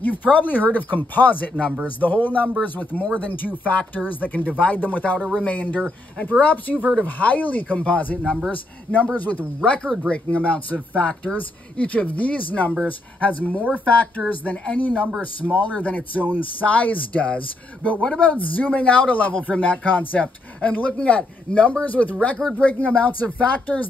You've probably heard of composite numbers, the whole numbers with more than two factors that can divide them without a remainder. And perhaps you've heard of highly composite numbers, numbers with record-breaking amounts of factors. Each of these numbers has more factors than any number smaller than its own size does. But what about zooming out a level from that concept and looking at numbers with record-breaking amounts of factors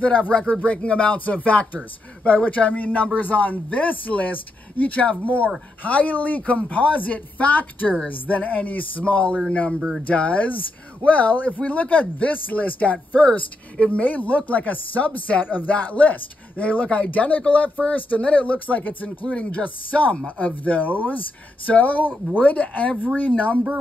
that have record-breaking amounts of factors? By which I mean numbers on this list each have more highly composite factors than any smaller number does. Well, if we look at this list at first, it may look like a subset of that list. They look identical at first, and then it looks like it's including just some of those. So would every number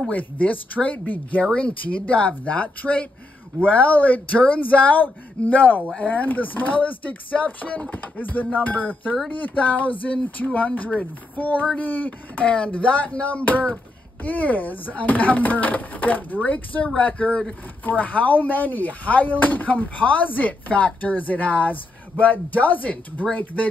with this trait be guaranteed to have that trait? Well, it turns out no. And the smallest exception is the number 30,240. And that number is a number that breaks a record for how many highly composite factors it has, but doesn't break the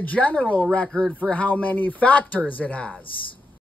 general record for how many factors it has.